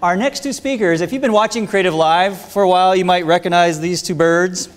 Our next two speakers, if you've been watching Creative Live for a while, you might recognize these two birds.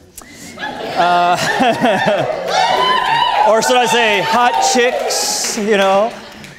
Uh, or should I say, hot chicks, you know?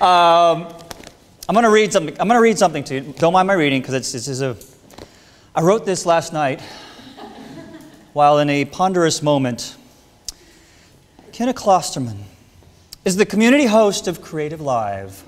Um, I'm going to read something. I'm going to read something to you. Don't mind my reading because it's, it's, a. I wrote this last night while in a ponderous moment. Kenna Klosterman is the community host of Creative Live.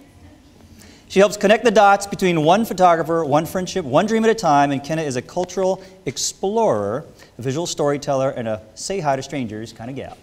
She helps connect the dots between one photographer, one friendship, one dream at a time, and Kenna is a cultural explorer, a visual storyteller, and a say hi to strangers kind of gal.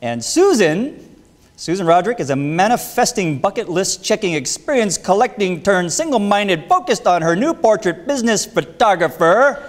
And Susan, Susan Roderick, is a manifesting bucket list checking experience collecting turned single minded, focused on her new portrait business photographer.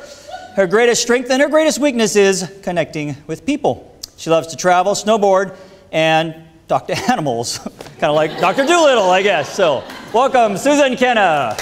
Her greatest strength and her greatest weakness is connecting with people. She loves to travel, snowboard, and talk to animals, kind of like Dr. Dolittle, I guess. So, welcome, Susan Kenna.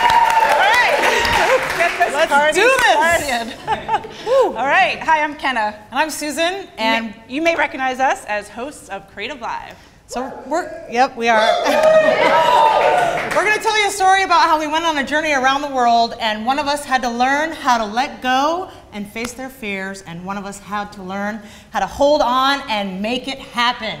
Alright, hi, I'm Kenna. And I'm Susan. And you may, you may recognize us as hosts of Creative Live. So we're, yep, we are. we're going to tell you a story about how we went on a journey around the world, and one of us had to learn how to let go and face their fears, and one of us had to learn how to hold on and make it happen.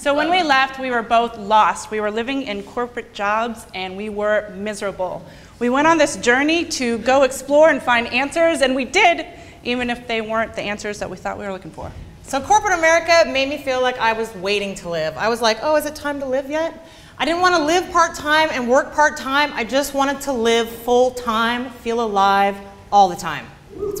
So when we left, we were both lost. We were living in corporate jobs, and we were miserable. We went on this journey to go explore and find answers, and we did even if they weren't the answers that we thought we were looking for. So corporate America made me feel like I was waiting to live. I was like, oh, is it time to live yet? I didn't want to live part-time and work part-time. I just wanted to live full-time, feel alive all the time. That's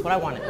what I wanted.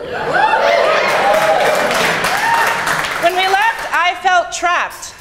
when we left, I felt trapped.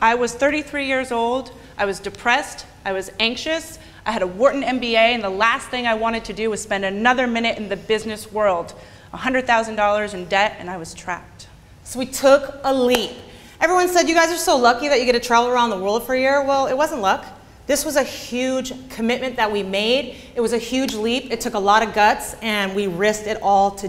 I was 33 years old. I was depressed. I was anxious. I had a Wharton MBA, and the last thing I wanted to do was spend another minute in the business world. $100,000 in debt, and I was trapped. So we took a leap. Everyone said, You guys are so lucky that you get to travel around the world for a year. Well, it wasn't luck. This was a huge commitment that we made. It was a huge leap. It took a lot of guts, and we risked it all to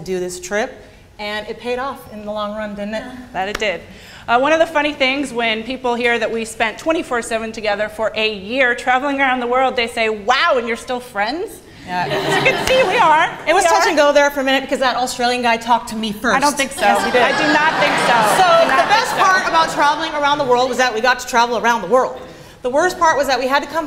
do this trip. And it paid off in the long run, didn't it? That it did. Uh, one of the funny things when people hear that we spent 24 7 together for a year traveling around the world, they say, Wow, and you're still friends? Yeah. As you can see, we are. It was we touch are. and go there for a minute because that Australian guy talked to me first. I don't think so. Yes, he did. I do not think so. So the best so. part about traveling around the world was that we got to travel around the world. The worst part was that we had to come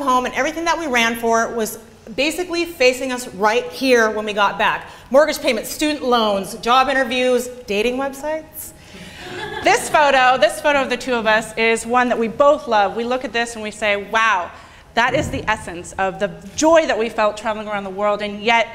home and everything that we ran for was basically facing us right here when we got back. Mortgage payments, student loans, job interviews, dating websites. This photo, this photo of the two of us is one that we both love. We look at this and we say, wow, that is the essence of the joy that we felt traveling around the world. And yet,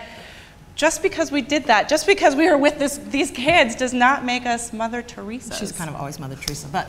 just because we did that, just because we were with this, these kids, does not make us Mother Teresa. She's kind of always Mother Teresa, but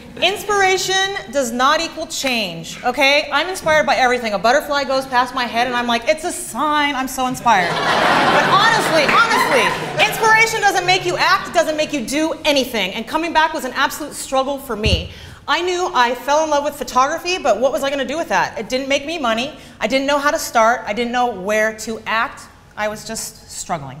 inspiration does not equal change, okay? I'm inspired by everything. A butterfly goes past my head and I'm like, it's a sign, I'm so inspired. but honestly, honestly, inspiration doesn't make you act, it doesn't make you do anything. And coming back was an absolute struggle for me. I knew I fell in love with photography, but what was I going to do with that? It didn't make me money. I didn't know how to start. I didn't know where to act. I was just struggling.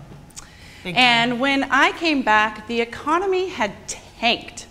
And when I came back, the economy had tanked.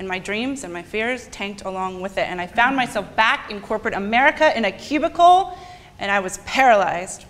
And my dreams and my fears tanked along with it. And I found myself back in corporate America in a cubicle, and I was paralyzed.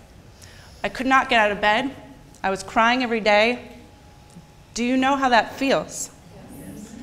I could not get out of bed. I was crying every day. Do you know how that feels? Yes.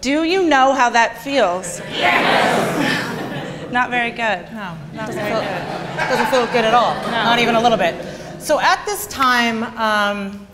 Do you know how that feels? Yes. Not very good. No, not very feel, good. Doesn't feel good at all. No. Not even a little bit. So at this time, um,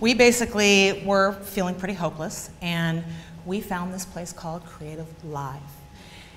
we basically were feeling pretty hopeless, and we found this place called Creative Live.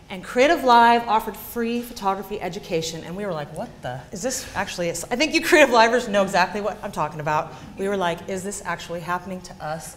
And Creative Live offered free photography education, and we were like, what the? Is this actually, I think you Creative Livers know exactly what I'm talking about. We were like, is this actually happening to us?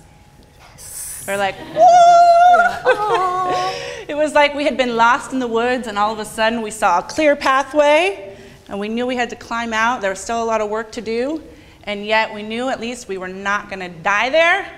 Yes. We're like, whoa! it was like we had been lost in the woods, and all of a sudden we saw a clear pathway, and we knew we had to climb out. There was still a lot of work to do, and yet we knew at least we were not going to die there.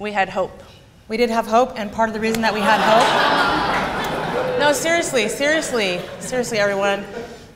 We had hope. We did have hope, and part of the reason that we had hope. No, seriously, seriously, seriously, everyone.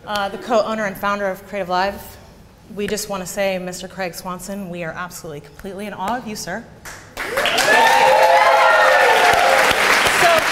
uh, the co-owner and founder of Creative Live. We just want to say, Mr. Craig Swanson, we are absolutely, completely in awe of you, sir. So,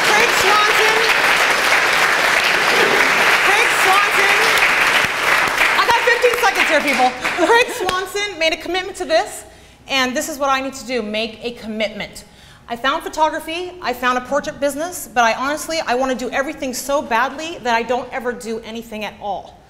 Craig Swanson, Craig Swanson, I got 15 seconds here, people. Craig Swanson made a commitment to this, and this is what I need to do, make a commitment. I found photography, I found a portrait business, but I honestly, I want to do everything so badly that I don't ever do anything at all.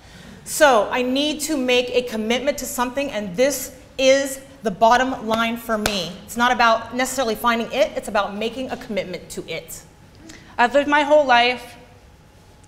So I need to make a commitment to something, and this is the bottom line for me. It's not about necessarily finding it, it's about making a commitment to it. I've lived my whole life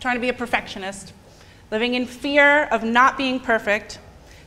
trying to be a perfectionist, living in fear of not being perfect,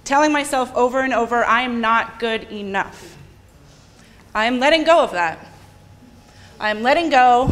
telling myself over and over, I am not good enough. I am letting go of that. I am letting go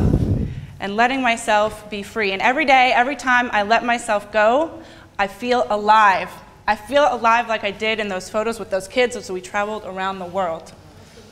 and letting myself be free. And every day, every time I let myself go, I feel alive. I feel alive like I did in those photos with those kids as we traveled around the world.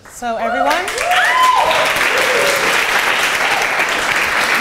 So, everyone,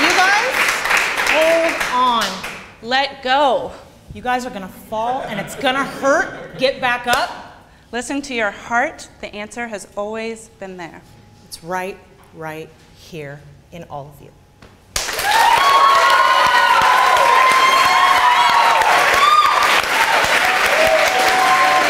you guys, hold on. Let go. You guys are gonna fall and it's gonna hurt. Get back up. Listen to your heart. The answer has always been there. It's right, right here in all of you.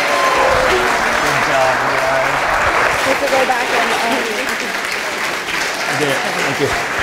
Good job, guys. We have to go back and. Um, You did it. Thank you.